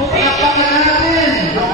Kung inakpakan na natin yung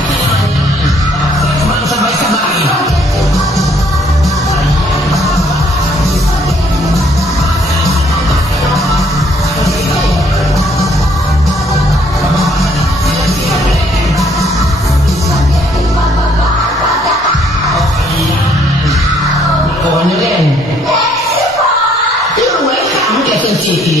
getting cheeky.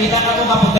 Kita ka mga